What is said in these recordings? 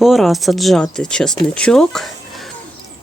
Пора саджати часничок.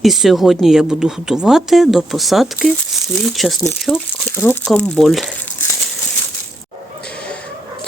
І сьогодні я буду готувати до посадки свій часничок рокамболь.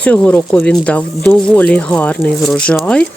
Цього року він дав доволі гарний врожай.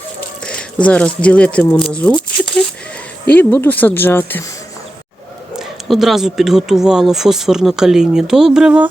Зараз ділитиму на зубчики і буду саджати. Одразу підготувала фосфорно-калійні добрива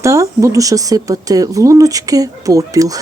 та буду ще сипати в луночки попіл.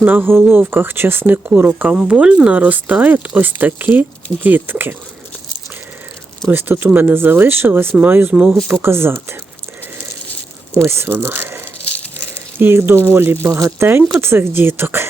На головках часнику рокамболь наростають ось такі дітки. Ось тут у мене залишилось, маю змогу показати. Ось вона. Їх доволі багатенько, цих діток.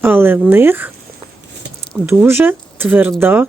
Але в них дуже тверда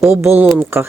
оболонка.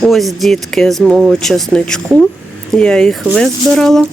Ось дітки з мого часничку. Я їх визбирала.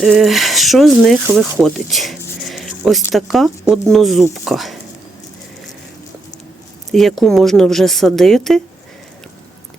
Е, Що з них виходить? Ось така однозубка, яку можна вже садити,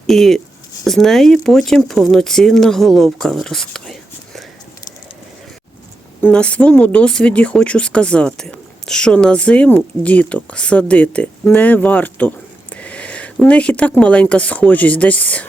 і з неї потім повноцінна головка виростає. На своєму досвіді хочу сказати, що на зиму діток садити не варто. У них і так маленька схожість, десь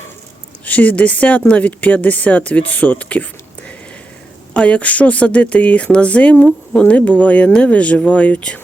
60 навіть 50 відсотків. А якщо садити їх на зиму, вони буває не виживають.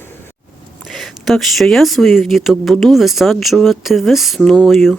Так що я своїх діток буду висаджувати весною.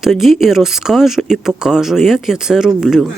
Тоді і розкажу, і покажу, як я це роблю.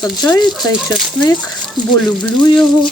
Саджаю цей часник, бо люблю його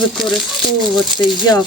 використовувати як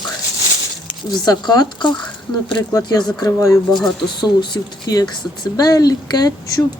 в закатках. Наприклад, я закриваю багато соусів, такі як сацебелі, кетчуп,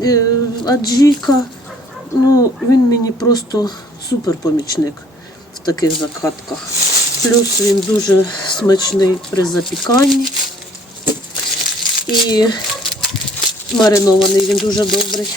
е, аджіка. Ну, він мені просто супер помічник в таких закатках. Плюс він дуже смачний при запіканні. І маринований він дуже добрий.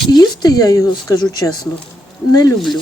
Їсти я його, скажу чесно, не люблю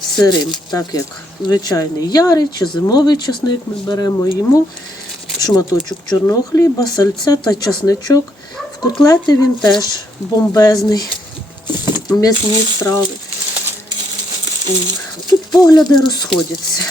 сирим, так як звичайний ярий чи зимовий часник ми беремо йому шматочок чорного хліба, сальця та часничок. В котлети він теж бомбезний, м'ясні страви. Тут погляди розходяться.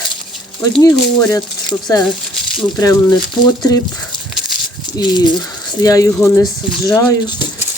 Одні говорять, що це ну прям не потріб, і я його не саджаю.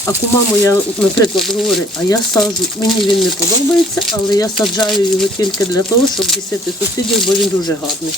А кума моя, наприклад, говорить, а я саджу, мені він не подобається, але я саджаю його тільки для того, щоб бісити сусідів, бо він дуже гарний.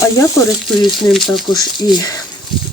А я користуюсь ним також і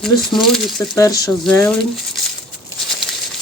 весною, це перша зелень,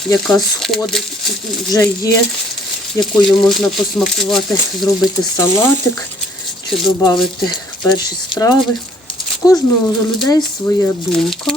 яка сходить, вже є, якою можна посмакувати, зробити салатик чи додати перші страви. В кожного з людей своя думка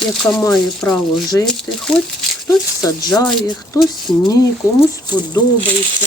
яка має право жити. Хоч хтось саджає, хтось ні, комусь подобається.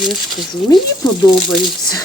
Я скажу, мені подобається.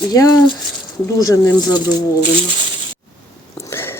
Я дуже ним задоволена.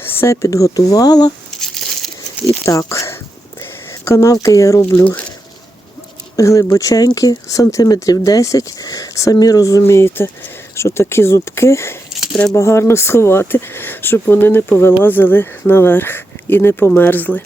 Все підготувала. Так, канавки я роблю глибоченькі, сантиметрів 10. Самі розумієте, що такі зубки треба гарно сховати, щоб вони не повилазили наверх і не померзли.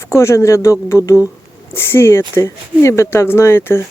В кожен рядок буду сіяти, ніби так, знаєте,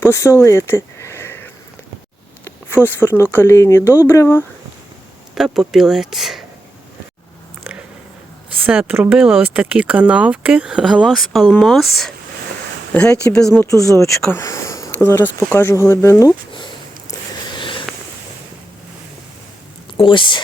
посолити фосфорно-калійні добрива та попілець. Все, пробила ось такі канавки, глаз алмаз, геть і без мотузочка. Зараз покажу глибину. Ось.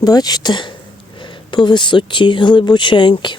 Бачите, по висоті, глибоченькі.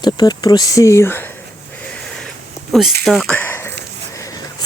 Тепер просію ось так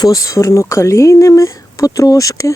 фосфорно-калійними потрошки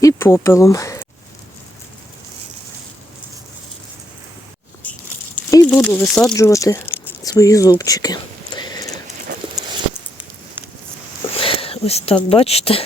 і попелом. І буду висаджувати свої зубчики. Ось так, бачите?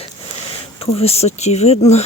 по висоті видно,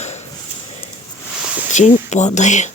тінь падає.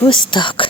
Ось так.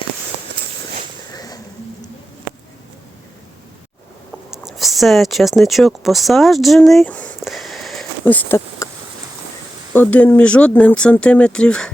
Все, часничок посаджений. Ось так один між одним сантиметрів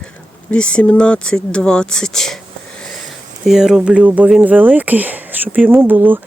18-20. Я роблю, бо він великий, щоб йому було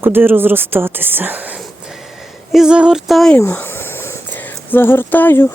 куди розростатися. І загортаємо. Загортаю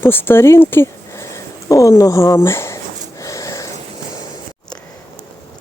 по старінки о, ногами.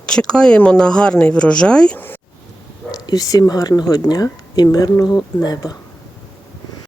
Чекаємо на гарний врожай. І всім гарного дня і мирного неба.